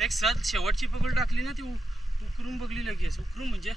एक सहज शेवटची पकड टाकली ना ती उकरून बघली लगेच. उकरून म्हणजे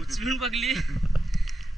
उचलून बघली.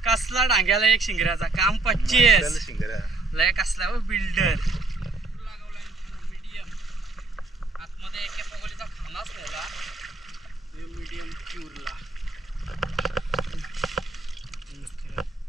कसला डांग्याला एक शिंगऱ्याचा. काम पच्चीस. लय कसला बिल्डर मीडियम आतमध्ये एका पगोलीचा खानाच ठेवला मीडियम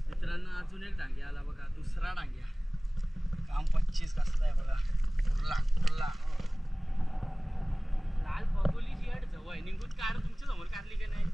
मित्रांनो अजून एक डांग्या आला बघा. दुसरा डांग्या. काम पच्चीस कसला आहे बघा. कुर्ला कुर्ला लाल पगोली जी आहे जवळ निघून कार तुमच्यासमोर काढली का नाही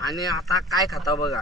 आणि आता काय खाता बघा?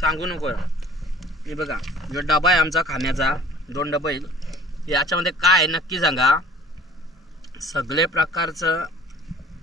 सांगू नको. हे बघा जो डबा आहे आमचा खाण्याचा दोन डबा आहेत. याच्यामध्ये काय आहे नक्की सांगा. सगळे प्रकारचं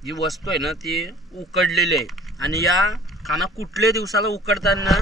जी वस्तू आहे ना ती उकडलेली आहे. आणि या खाना कुठल्या दिवसाला उकडताना?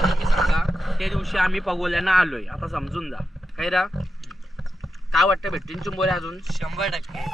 तुम्ही सांगा. ते दिवशी आम्ही पगोल्यानं आलोय. आता समजून जा. काय रा? काय वाटतं भेटतील चुंबोऱ्या अजून? शंभर टक्के.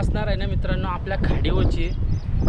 असणार आहे ना मित्रांनो आपल्या खाडीवरची.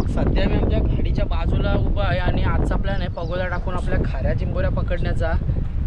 सध्या मी आमच्या खाडीच्या बाजूला उभा आहे आणि आजचा प्लॅन आहे पगोला टाकून आपल्या खाऱ्या चिंबोऱ्या पकडण्याचा.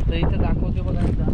तर इथं दाखवते बघा एकदा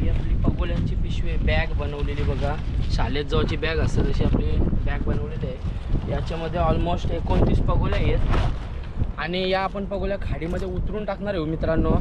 ही आपली पगोल्यांची पिशवी आहे बॅग बनवलेली बघा. शाळेत जवळची बॅग असते तशी आपली बॅग बनवलेली आहे. याच्यामध्ये ऑलमोस्ट एकोणतीस पगोल्या आहेत. आणि या आपण पगोल्या खाडीमध्ये उतरून टाकणार आहे हो मित्रांनो.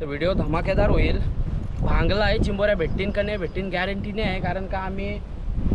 तर व्हिडिओ धमाकेदार होईल. भांगला आहे चिंबोऱ्या भेटतीन का नाही भेटतीन गॅरंटी नाही आहे कारण का आम्ही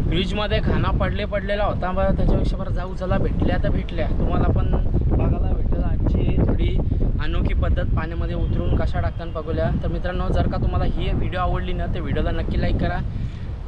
फ्रीजमध्ये खाना पडले पडलेला होता बरं त्याच्यापेक्षा बरं जाऊ चला भेटल्या तर भेटल्या. तुम्हाला पण बघायला भेटेल आजची थोडी अनोखी पद्धत पाण्यामध्ये उतरून कशा टाकताना बघूया. तर मित्रांनो जर का तुम्हाला ही व्हिडिओ आवडली ना तर व्हिडिओला नक्की लाईक करा.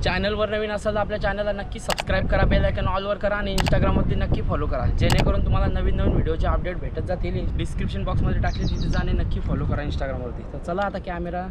चॅनलवर नवीन असाल तर आपल्या चॅनलला नक्की सबस्क्राईब करा बेल आयकन ऑलवर करा आणि इंस्टाग्रामवरती नक्की फॉलो करा. जेणेकरून तुम्हाला नवीन नवीन व्हिडिओचे अपडेट भेटत जातील. डिस्क्रिप्शन बॉक्समध्ये टाकले तिथे जाणे नक्की फॉलो करा इंस्टाग्रामवरती तर चला आता कॅमेरा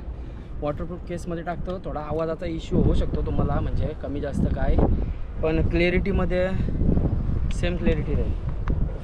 वॉटरप्रूफ केसमध्ये टाकतो. थोडा आवाजाचा इश्यू होऊ शकतो तुम्हाला म्हणजे कमी जास्त काय. पण क्लॅरिटीमध्ये सेम क्लॅरिटी राहील.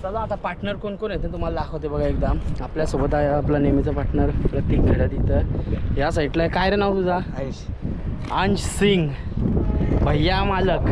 चला आता पार्टनर कोण कोण येते तुम्हाला दाखवते बघा एकदा आपल्यासोबत आहे आपला नेहमीचा पार्टनर प्रतीक घडत इथं. या साईडला आहे. काय रे नाव तुझा? अंश. सिंग. भैया मालक.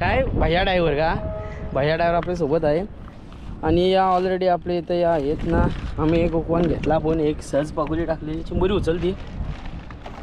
काय? भैया ड्रायव्हर का? भैया ड्रायव्हर आपल्यासोबत आहे. आणि या ऑलरेडी आपल्या इथं या आहेत ना. आम्ही एक ओकवान घेतला पण एक सहज पगोली टाकलेली. चिंबोरी उचलती.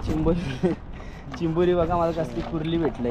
चिंबोरी चिंबोरी बघा मला कसली कुर्ली भेटलं.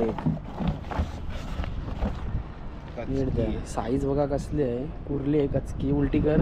एक साईज बघा कसली आहे. कुर्ली आहे कचकी. उलटी कर.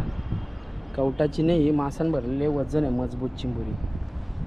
कवटाची नाही ही मासान भरलेले वजन आहे मजबूत चिंबोरी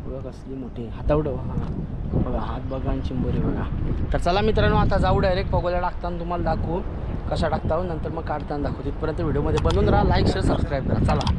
बघा कसली मोठी हातावडं हां. बघा हात बघा आणि चिंबोरी बघा. तर चला मित्रांनो आता जाऊ डायरेक्ट पगोल्या टाकताना तुम्हाला दाखवू कशा टाकता नंतर मग काढताना दाखवू. तिथपर्यंत व्हिडिओमध्ये बनवून राहा लाईक शेअर सबस्क्राईब करा. चला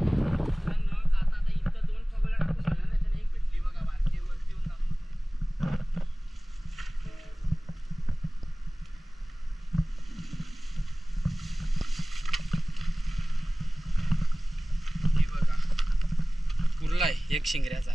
कुर्ला आहे एक शिंगऱ्याचा.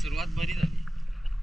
सुरुवात बरी झाली.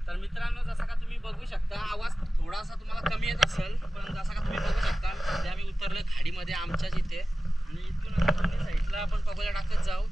तर मित्रांनो जसा का तुम्ही बघू शकता आवाज थोडासा तुम्हाला कमी येत असेल पण जसा का तुम्ही बघू शकता सध्या आम्ही उतरलं खाडीमध्ये आमच्याच इथे. आणि इथून आता दोन्ही साईडला आपण पगोला टाकत जाऊ.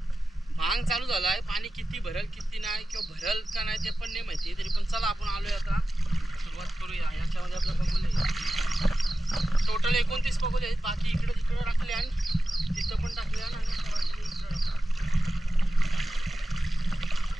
भांग चालू झाला आहे पाणी किती भरल किती नाही किंवा भरल का नाही ते पण नाही माहिती. तरी पण चला आपण आलोय आता. सुरुवात करूया. याच्यामध्ये आपलं पगोले टोटल एकोणतीस पगोले आहेत बाकी इकडे तिकडे टाकले आणि तिथं पण टाकले आणि आता बाकी इकडं टाकले.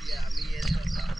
या, मी येत होता.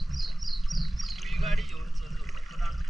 ही गाडी घेऊन चलतो पण आम्ही-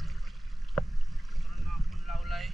मित्रांनो, आपण लावलाय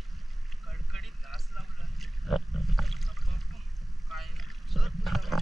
कडकडीत घास लावलाय आता बघू काय सर पुढचा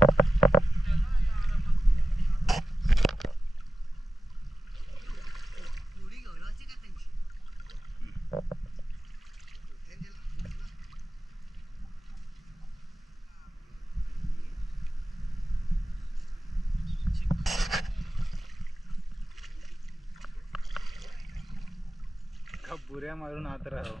बुऱ्या मारून आत राहावं.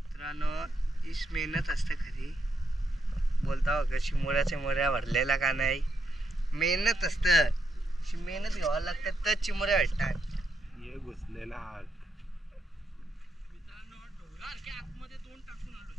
मित्रांनो हीच मेहनत असते खरी. बोलता हो कशी चिमुऱ्याच्या मोऱ्या भरलेला का नाही? मेहनत असतं. मेहनत घ्यावं लागतं तर चिमुऱ्या भेटतात. ये घुसलेला आग मित्रांनो डोंगरासारख्या आतमध्ये दोन टाकून आलोय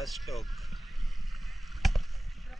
लास्ट टॉक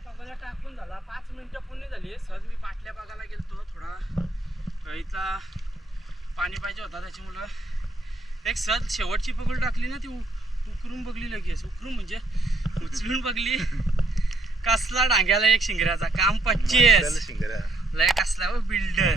बघायला टाकून झाला. पाच मिनिटं पूर्ण झाली सहज मी बाटल्या बघायला गेलतो. थोडा इथला पाणी पाहिजे होता त्याच्यामुळं एक सहज शेवटची पकड टाकली ना ती उकरून बघली लगेच. उकरून म्हणजे उचलून बघली. कसला डांग्याला एक शिंगऱ्याचा. काम पच्चीस. शिंगरा लय कसला बिल्डर.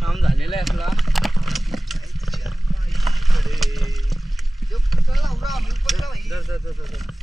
काम झालेलं आहे आपला. धर,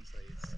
मीडियम साईज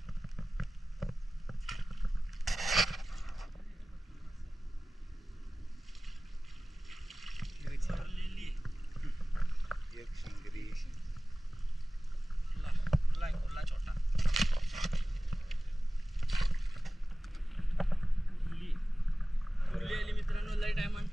भरलेली आहे. एक शिंगरी कुर्ला कुर्ला आहे, कुर्ला छोटा कुर्ली कुर्ली आली मित्रांनो लय टायमान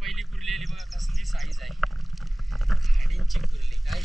पहिली कुर्ली आली बघा कसली साईज आहे खाडींची कुर्ली काय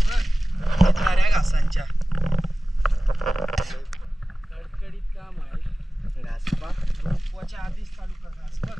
हं, खऱ्या घासांच्या कडकडीत काम आहे घासपा रोपवाच्या आधीच चालू कर घास बघ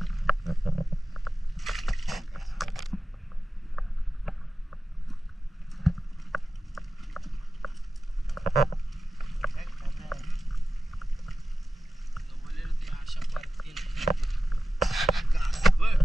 जवळ ते अशा पद्धतीने घास बघ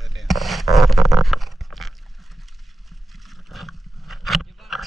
अरे हे बघ.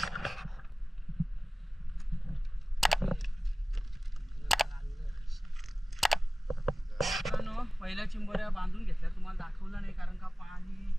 मित्रांनो पहिल्या चिंबोऱ्या बांधून घेतल्या तुम्हाला दाखवलं नाही कारण का पाणी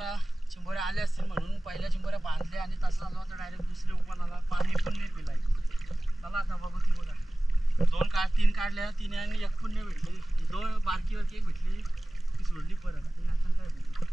चिंबोरा वाटलं चिंबोऱ्या आल्या असतील म्हणून पहिल्या चिंबोऱ्या बांधल्या आणि तसं आलो तर डायरेक्ट दुसरे ओपन आला पाणी पण नाही पिलाय. चला आता बघू ती बघा दोन का तीन काढल्या तिने आणि एक पण नाही भेटली. दोन बारकीवरची एक भेटली ती सोडली परत. आणि आता काय भेटली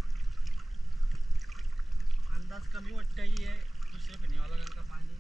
अंदाज कमी वाटतं ही आहे दुसऱ्या पिण्यावाला कारण का पाणी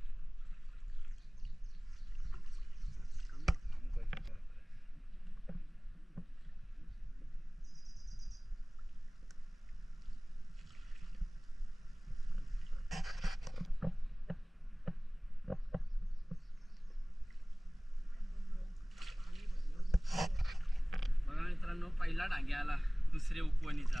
दुसरे उपवणीचा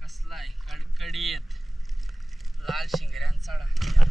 कसला आहे कडकडीत लाल शिंगऱ्यांचा डाक्या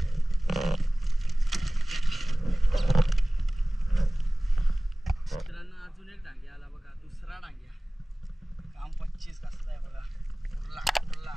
मित्रांनो अजून एक डांग्या आला बघा दुसरा डांग्या काम पच्चीस कसला आहे बघा कुर्ला कुर्ला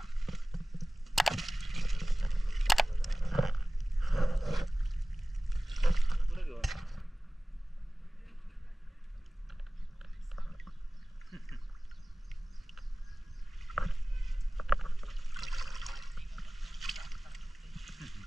पुढे घेऊ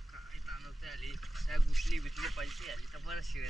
काय ताणवते आली त्या गुटली बिटली पैसे आली तर बरं शिवाय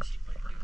कशी पडली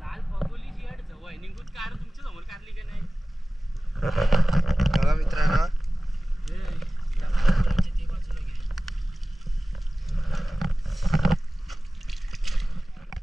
लाल पगोली आहे जवळ निघून कार तुमच्यासमोर काढली का नाही? बघा मित्रांनो ए, या बाजूला ते बाजूला घे.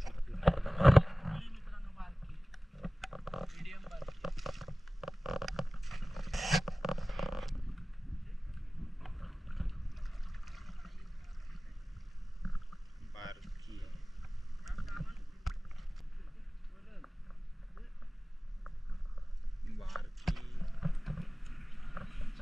पगोली मित्रांनो बारकी. Medium बारकी.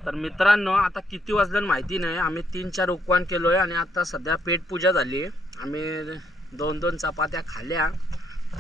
तर मित्रांनो आता किती वाजल्यानं माहिती नाही. आम्ही तीन चार उपवान आहे आणि आता सध्या पेटपूजा झाली. आम्ही दोन दोन चपात्या खाल्या.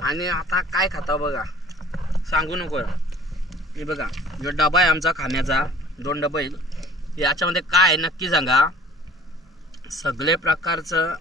आणि आता काय खाता बघा? सांगू नको. हे बघा जो डबा आहे आमचा खाण्याचा दोन डबा येईल याच्यामध्ये काय आहे नक्की सांगा. सगळे प्रकारचं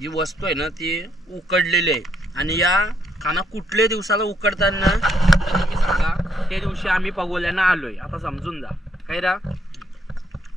जी वस्तू आहे ना ती उकडलेली आहे. आणि या खाना कुठल्या दिवसाला उकडताना तुम्ही सांगा. ते दिवशी आम्ही पगोल्यानं आहे आता समजून जा. काय रा?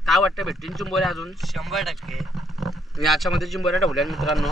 काय वाटतं भेटतील चिंबोऱ्या अजून? शंभर टक्के. याच्यामध्ये चिंबोऱ्या ठेवल्या मित्रांनो.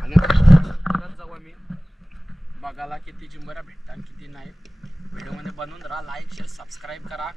आणि परत जाऊ आम्ही. बघायला किती चिंबोऱ्या भेटतात किती नाही. व्हिडिओमध्ये बनवून राहा लाईक शेअर सबस्क्राईब करा.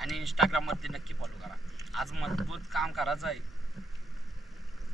आणि इंस्टाग्रामवरती नक्की फॉलो करा. आज मजबूत काम करायचं आहे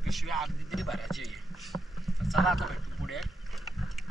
पिशवी अर्धी तरी भरायची आहे. चला आता भेटू पुढे.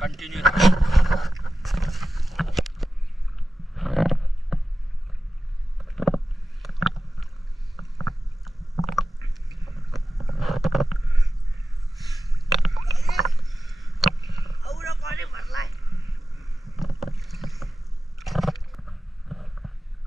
कंटिन्यू राहा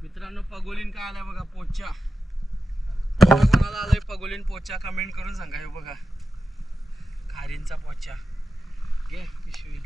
मित्रांनो पगोलीन का आलाय बघा पोचा कोणाला आलाय पगोलीन पोचा कमेंट करून सांगा. हे बघा. खारींचा पोचा घे पिशवी.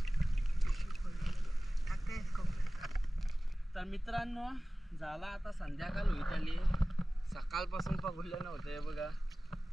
तर मित्रांनो झाला आता संध्याकाळ होईत आली सकाळपासून पगोल्या नव्हतं हे बघा.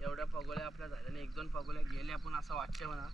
एवढ्या पगोल्या आपल्या झाल्याने एक दोन पगोल्या गेल्या पण असं वाटतं म्हणा.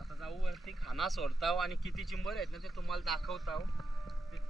आता जाऊ वरती खाना सोडताव आणि किती चिंबर आहेत ना ते तुम्हाला दाखवताव.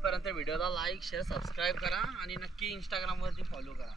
इथपर्यंत व्हिडिओला लाईक शेअर सबस्क्राईब करा आणि नक्की इंस्टाग्रामवरती फॉलो करा.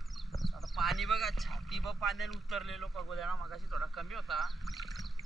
आता पाणी बघा छाती ब पाण्याने उतरलेलो पगोद्याना मगाशी थोडा कमी होता.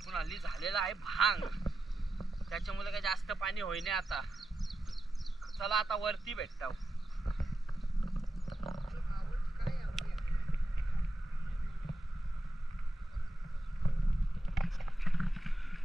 पण हल्ली झालेला आहे भांग. त्याच्यामुळे काही जास्त पाणी होईने आता. चला आता वरती भेटताव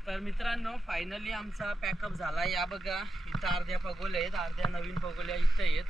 तर मित्रांनो फायनली आमचा पॅकअप झाला. या बघा इथं अर्ध्या पगोल्या आहेत अर्ध्या नवीन पगोल्या इथं आहेत.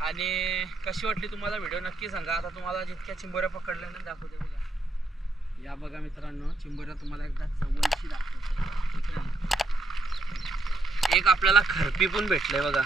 आणि कशी वाटली तुम्हाला व्हिडिओ नक्की सांगा. आता तुम्हाला जितक्या चिंबोऱ्या पकडल्या ना दाखवते बघा. या बघा मित्रांनो चिंबोऱ्या तुम्हाला एकदा जवळची दाखवते. एक आपल्याला खरपी पण भेटलंय बघा.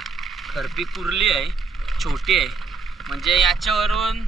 खरपी कुर्ली आहे छोटी आहे. म्हणजे याच्यावरून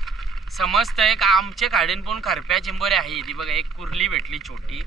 समजतंय का आमचे खाडीन पण खरप्या चिंबोऱ्या आहे ती बघा एक कुर्ली भेटली छोटी.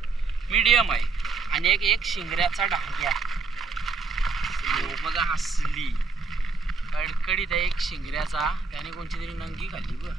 मीडियम आहे. आणि एक एक शिंगऱ्याचा डांग्या बघा हसली. कडकडीत आहे एक शिंगऱ्याचा. त्याने कोणची तरी नंगी खाल्ली ब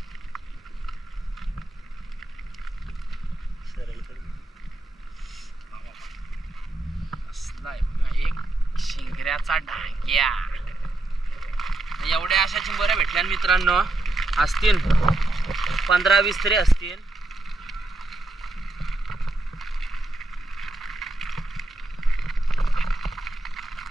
बघा एक शिंगऱ्याचा ढांग्या. एवढ्या अशा चिंबऱ्या भेटल्या मित्रांनो. असतील. पंधरा वीस तरी असतील.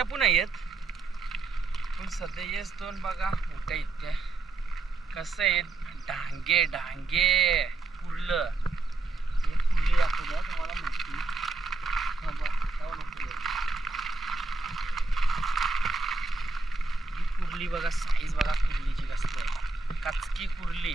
कुर्ल्या पुन्हा येत पण सध्या येस दोन बघा उठा इतक्या. कसं आहे? डांगे डांगे. पुरलं हे कुर्ली द्या तुम्हाला माहिती. बाबा, ही कुर्ली बघा साईज बघा कुर्लीची कसं आहे. कचकी कुर्ली.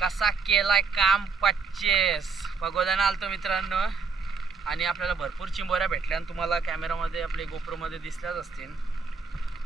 कसा केलाय काम पच्चेस. पगोद्यानं आलतो मित्रांनो. आणि आपल्याला भरपूर चिंबोऱ्या भेटल्या आणि तुम्हाला कॅमेरामध्ये आपले गोप्रोमध्ये दिसल्याच असतील.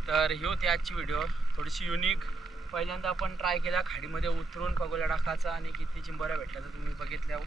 तर ही होती आजची व्हिडिओ. थोडीशी युनिक पहिल्यांदा आपण ट्राय केला खाडीमध्ये उतरून पगोल्या टाकायचा आणि किती चिंबोऱ्या भेटल्या तर तुम्ही बघितल्या.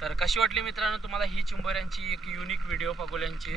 तर कशी वाटली मित्रांनो तुम्हाला ही चिंबोऱ्यांची एक युनिक व्हिडिओ पगोल्यांची?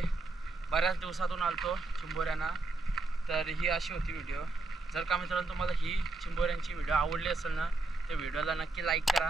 बऱ्याच दिवसातून आलतो चिंबोऱ्यांना. तर ही अशी होती व्हिडिओ जर का मित्रांनो तुम्हाला ही चिंबोऱ्यांची व्हिडिओ आवडली असेल ना तर व्हिडिओला नक्की लाईक करा.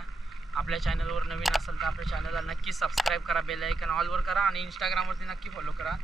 आपल्या चॅनलवर नवीन असेल तर आपल्या चॅनलला नक्की सबस्क्राईब करा बेल ऐकन ऑलवर करा आणि इंस्टाग्रामवरती नक्की फॉलो करा.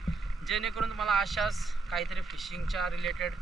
जेणेकरून तुम्हाला अशाच काहीतरी फिशिंगच्या रिलेटेड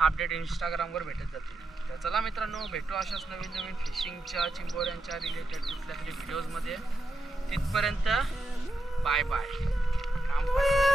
अपडेट इंस्टाग्रामवर भेटत जातील. तर चला मित्रांनो भेटू अशाच नवीन नवीन फिशिंगच्या चिंबोऱ्यांच्या रिलेटेड कुठल्या तरी व्हिडिओजमध्ये तिथपर्यंत बाय बाय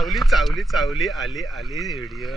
चावली चावली चावली आली आली व्हिडिओ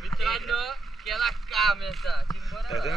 मित्रांनो केला काम याचा. दादा?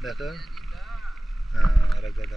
झाला हा रगत